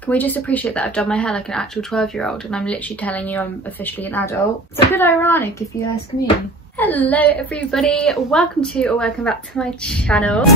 Can we just appreciate that I've done my hair like an actual 12 year old and I'm literally telling you I'm officially an adult? It's a bit ironic if you ask me. Hello everybody, welcome to or welcome back to my channel. I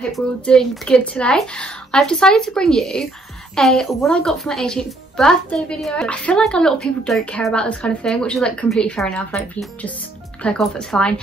hope we're all doing good today. I've decided to bring you a what I got for my 18th birthday video. I feel like a lot of people don't care about this kind of thing, which is like completely fair enough. Like if you just click off, it's fine.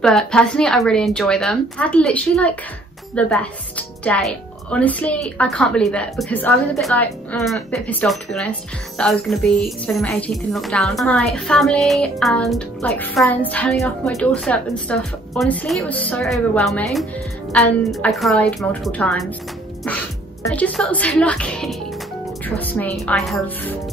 But personally, I really enjoy them. I had literally like the best day. Honestly i can't believe it because i was a bit like uh, a bit pissed off to be honest that i was to be spending my 18th in lockdown. My family and like friends turning up my doorstep and stuff honestly it was so overwhelming and i cried multiple times. I just felt so lucky. Trust me i have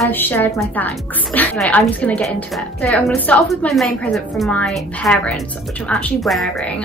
I've shared my thanks. anyway, I'm just gonna get into it. So I'm gonna start off with my main present from my parents, which I'm actually wearing.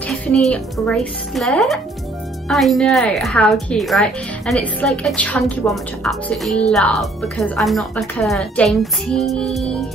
Tiffany bracelet. I know, how cute, right? And it's like a chunky one, which I absolutely love because I'm not like a dainty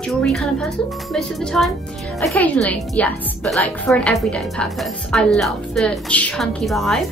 jewelry kind of person most of the time. Occasionally, yes, but like for an everyday purpose, I love the chunky vibe.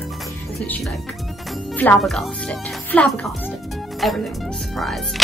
It's literally like flabbergasted, flabbergasted everything was surprised.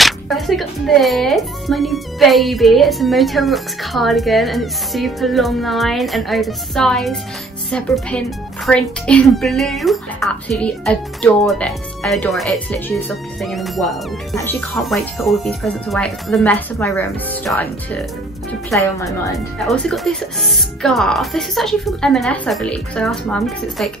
I also got this, my new baby. It's a Motel Rocks cardigan and it's super long line and oversized zebra pin print in blue. I absolutely adore this. I adore it. It's literally the softest thing in the world. I actually can't wait to put all of these presents away. The mess of my room is starting to, to play on my mind. I also got this scarf. This is actually from M&S, I believe, because I asked mum because it's like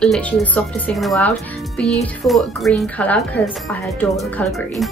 literally the softest thing in the world. Beautiful green colour because I adore the colour green.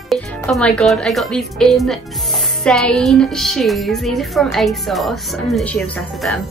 Oh my god, I got these insane shoes. These are from ASOS. I'm literally obsessed with them.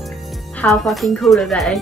How fucking cool are they?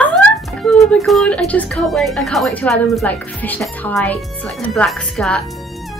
Ah! Oh my god, I just can't wait. I can't wait to wear them with like fishnet tights, like a black skirt.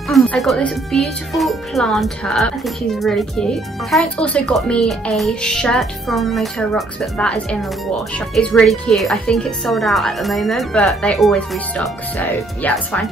Mm. I got this beautiful planter. I think she's really cute. My parents also got me a shirt from Motel Rocks, but that is in the wash. It's really cute. I think it's sold out at the moment, but they always restock, so yeah, it's fine.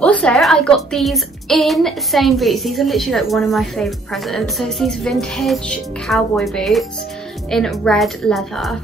Also, I got these insane boots. These are literally like one of my favorite presents. So it's these vintage cowboy boots in red leather.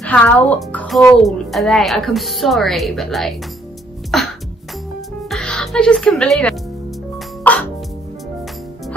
How cool are they? Like, I'm sorry, but like, I just couldn't believe it.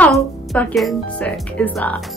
How fucking sick is that?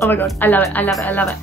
Oh my god, I love it, I love it, I love it.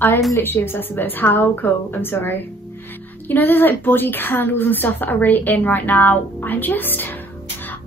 I'm literally obsessed with this. How cool, I'm sorry. You know, there's like body candles and stuff that are really in right now. I just,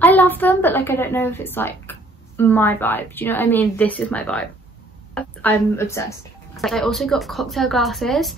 I love them, but like, I don't know if it's like my vibe. Do you know what I mean? This is my vibe. I'm obsessed. I also got cocktail glasses,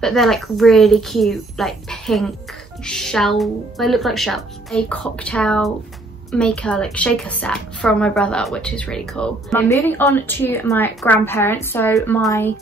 but they're like really cute, like pink shell. They look like shells. A cocktail maker like shaker set from my brother which is really cool. I'm moving on to my grandparents. So my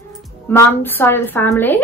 mum's side of the family.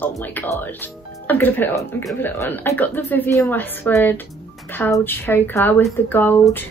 Oh my god. I'm gonna put it on. I'm gonna put it on. I got the vivienne westwood pearl choker with the gold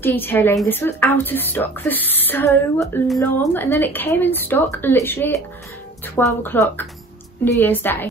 detailing. This was out of stock for so long and then it came in stock literally 12 o'clock New Year's Day.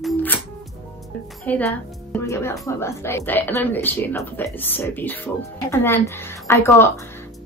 Hey there. I'm gonna get me out for my birthday and I'm literally in love with it. It's so beautiful. And then I got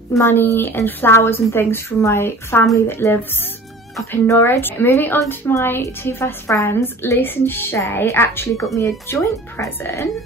money and flowers and things from my family that lives up in Norwich. Moving on to my two best friends, Luce and Shay actually got me a joint present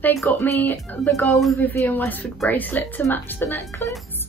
they got me the gold Vivienne Westwood bracelet to match the necklace.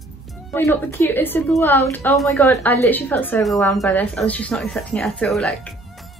We're not the cutest in the world. Oh my god, I literally felt so overwhelmed by this. I was just not accepting it at all. Like,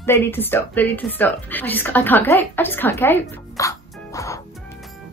they need to stop, they need to stop. I just, I can't cope. I just can't cope.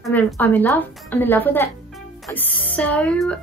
I'm in, I'm in love. I'm in love with it. It's so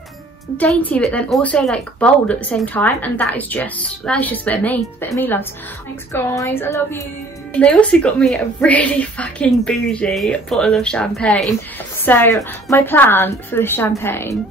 dainty but then also like bold at the same time and that is just that is just a bit of me a bit of me loves thanks guys i love you they also got me a really fucking bougie bottle of champagne so my plan for the champagne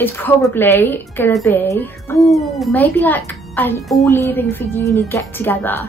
is probably gonna be oh maybe like i'm all leaving for uni get together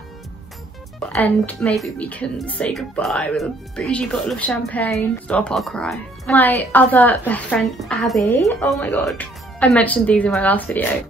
and maybe we can say goodbye with a bougie bottle of champagne. Stop, I'll cry. My other best friend, Abby. Oh my god. I mentioned these in my last video.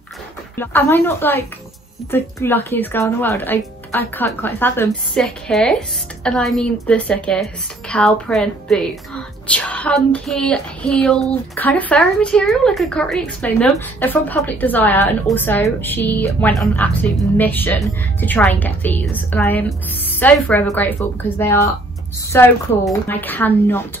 Am I not like the luckiest girl in the world? I I can't quite fathom. Sickest, and I mean the sickest, cow print boots. Chunky heel, kind of furry material, like I can't really explain them. They're from Public Desire and also she went on an absolute mission to try and get these. And I am so forever grateful because they are so cool. I cannot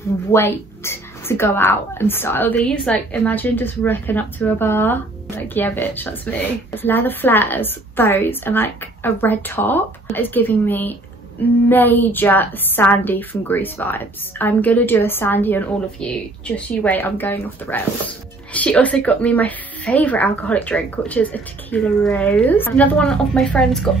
wait to go out and style these. Like imagine just rocking up to a bar. Like yeah bitch, that's me. Leather flares, those and like a red top is giving me major Sandy from Grease vibes. I'm gonna do a Sandy on all of you. Just you wait, I'm going off the rails. She also got me my favourite alcoholic drink, which is a tequila rose. Another one of my friends got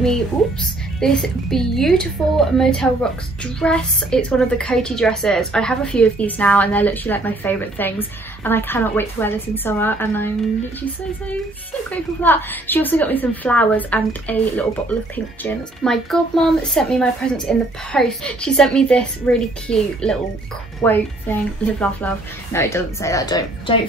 me, oops, this beautiful Motel Rocks dress. It's one of the Coty dresses. I have a few of these now and they're literally like my favourite things and I cannot wait to wear this in summer and I'm literally so, so, so grateful for that. She also got me some flowers and a little bottle of pink gin. My godmom sent me my presents in the post. She sent me this really cute little quote thing, live, laugh, love. No, it doesn't say that, don't, don't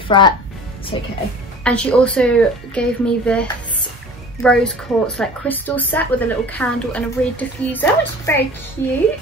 fret, it's okay. And she also gave me this rose quartz like crystal set with a little candle and a reed diffuser, which is very cute.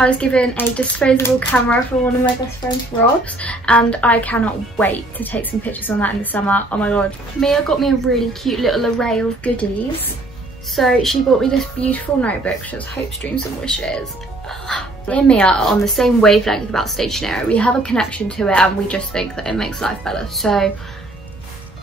I was given a disposable camera from one of my best friends, Rob's, and I cannot wait to take some pictures on that in the summer. Oh my god. Mia got me a really cute little array of goodies. So she bought me this beautiful notebook, which is Hopes, Dreams and Wishes. Me and Mia are on the same wavelength about stationery. We have a connection to it and we just think that it makes life better. So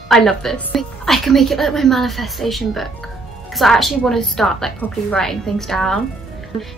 I love this. I can make it like my manifestation book because I actually want to start like properly writing things down.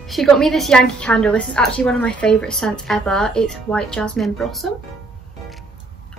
She got me this Yankee candle. This is actually one of my favourite scents ever. It's White Jasmine Blossom.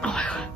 Oh my god.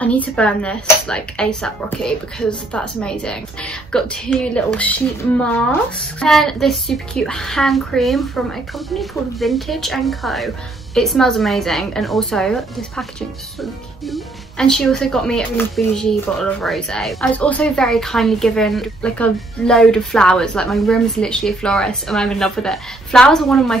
I need to burn this like ASAP Rocky because that's amazing. Got two little sheet masks and this super cute hand cream from a company called Vintage & Co. It smells amazing and also this packaging is so cute. And she also got me a really bougie bottle of rosé. I was also very kindly given like a load of flowers. Like my room is literally a florist and I'm in love with it. Flowers are one of my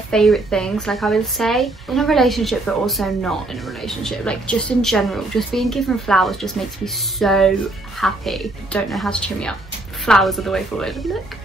favourite things, like I would say, in a relationship but also not in a relationship. Like just in general, just being given flowers just makes me so happy. Don't know how to cheer me up. Flowers are the way forward. Look.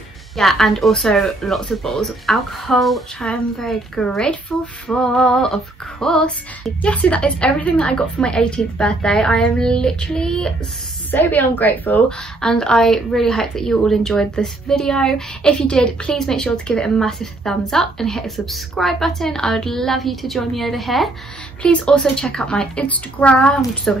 Yeah, and also lots of bottles of alcohol, which I am very grateful for, of course. Yeah, so that is everything that I got for my 18th birthday. I am literally so beyond grateful and I really hope that you all enjoyed this video. If you did, please make sure to give it a massive thumbs up and hit the subscribe button. I would love you to join me over here. Please also check out my Instagram, which is over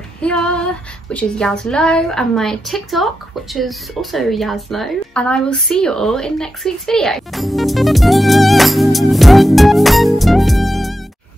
here, which is Yazlo, and my TikTok, which is also Yazlo. And I will see you all in next week's video.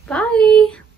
Bye!